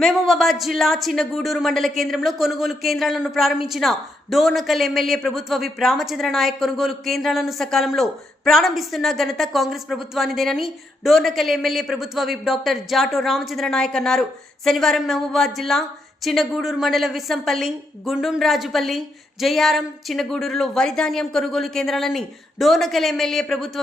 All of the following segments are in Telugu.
మహబూబాబాద్ జిల్లా చిన్నగూడూరు మండల కేంద్రంలో కొనుగోలు కేంద్రాలను ప్రారంభించిన డోర్నకల్ ఎమ్మెల్యే ప్రభుత్వ విప్ రామచంద్ర నాయక్ కొనుగోలు కేంద్రాలను సకాలంలో ప్రారంభిస్తున్న ఘనత కాంగ్రెస్ ప్రభుత్వానిదేనని డోర్నకల్ ఎమ్మెల్యే ప్రభుత్వ విప్ డాక్టర్ జాటో రామచంద్ర నాయక్ అన్నారు. శనివారం మహబూబాబాద్ జిల్లా చిన్నగూడూరు మండలం విస్సంపల్లి గుండుంరాజుపల్లి జయారం చిన్నగూడూరులో వరిధాన్యం కొనుగోలు కేంద్రాలని డోర్నకల్ ఎమ్మెల్యే ప్రభుత్వ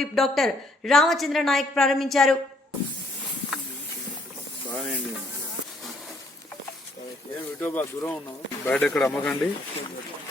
విప్ డాక్టర్ రామచంద్ర నాయక్ ప్రారంభించారు. దూరం ఉన్నావు? బయట ఎక్కడ అమ్మకండి.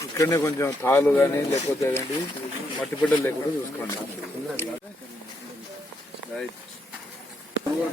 ఇక్కడనే కొంచెం తాళ్ళు కానీ లేకపోతే ఏంటి మట్టి బిడ్డలు లేకుండా చూసుకోండి.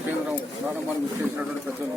కేంద్రం ప్రారంభానికి చేసినటువంటి పెద్దలు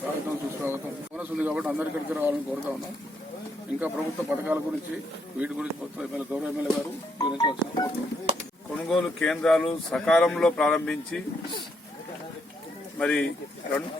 స్వాగతం సుస్వాగతం బోనస్ ఉంది కాబట్టి అందరి ఇక్కడికి రావాలని కోరుతా ఉన్నాం. ఇంకా ప్రభుత్వ పథకాల గురించి వీటి గురించి మొత్తం ఎమ్మెల్యే గౌరవ ఎమ్మెల్యే గారు కొనుగోలు కేంద్రాలు సకాలంలో ప్రారంభించి మరి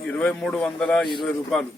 ఇరవై మూడు వందల ఇరవై రూపాయలు.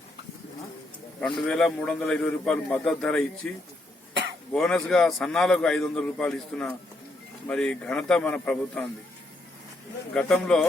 రెండు వేల మూడు వందల ఇరవై రూపాయలు మద్దతు ధర ఇచ్చి బోనస్గా సన్నాలకు ఐదు వందల రూపాయలు ఇస్తున్న మరి ఘనత మన ప్రభుత్వానికి గతంలో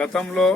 గతంలో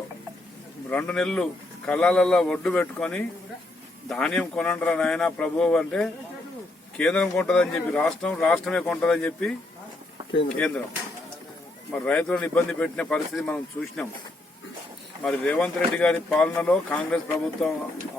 రెండు నెలలు కళ్ళాలలో ఒడ్డు పెట్టుకొని ధాన్యం కొనండ్రా నాయన ప్రభు అంటే కేంద్రం కొంటదని చెప్పి రాష్ట్రం రాష్ట్రమే కొంటదని చెప్పి కేంద్రం. మరి రైతులను ఇబ్బంది పెట్టిన పరిస్థితి మనం చూసినాం. మరి రేవంత్ రెడ్డి గారి పాలనలో కాంగ్రెస్ ప్రభుత్వం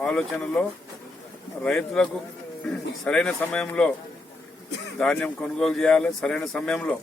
ఆలోచనలో రైతులకు సరైన సమయంలో ధాన్యం కొనుగోలు చేయాలి. సరైన సమయంలో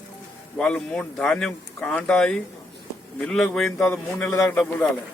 వాళ్ళు మూడు ధాన్యం కాంటాయి మిల్లులకు పోయిన తర్వాత మూడు నెలల దాకా డబ్బులు రాలే.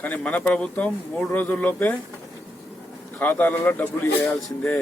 కానీ మన ప్రభుత్వం మూడు రోజుల్లోపే ఖాతాలలో డబ్బులు వేయాల్సిందే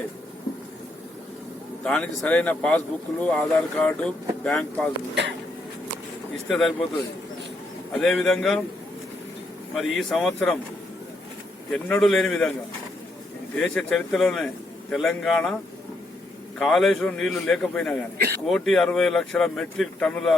దానికి సరైన పాస్బుక్లు ఆధార్ కార్డు బ్యాంక్ పాస్బుక్. ఇస్తే సరిపోతుంది. అదేవిధంగా మరి ఈ సంవత్సరం ఎన్నడూ లేని విధంగా దేశ చరిత్రలోనే తెలంగాణ కాళేశ్వరం నీళ్ళు లేకపోయినా కానీ కోటి అరవై లక్షల మెట్రిక్ టన్నుల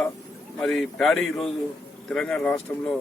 మరి ప్యాడీ ఈరోజు తెలంగాణ రాష్ట్రంలో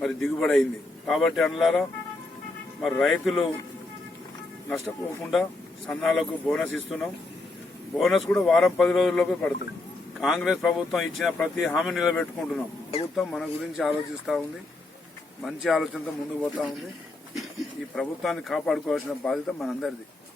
మరి దిగుబడి అయింది కాబట్టి అన్నారా మరి రైతులు నష్టపోకుండా సన్నాలకు బోనస్ ఇస్తున్నాం. బోనస్ కూడా వారం పది రోజుల్లోపే పడుతుంది. కాంగ్రెస్ ప్రభుత్వం ఇచ్చిన ప్రతి హామీ నిలబెట్టుకుంటున్నాం. ప్రభుత్వం మన గురించి ఆలోచిస్తూ ఉంది. మంచి ఆలోచనతో ముందుకు పోతా ఉంది. ఈ ప్రభుత్వాన్ని కాపాడుకోవాల్సిన బాధ్యత మనందరిది.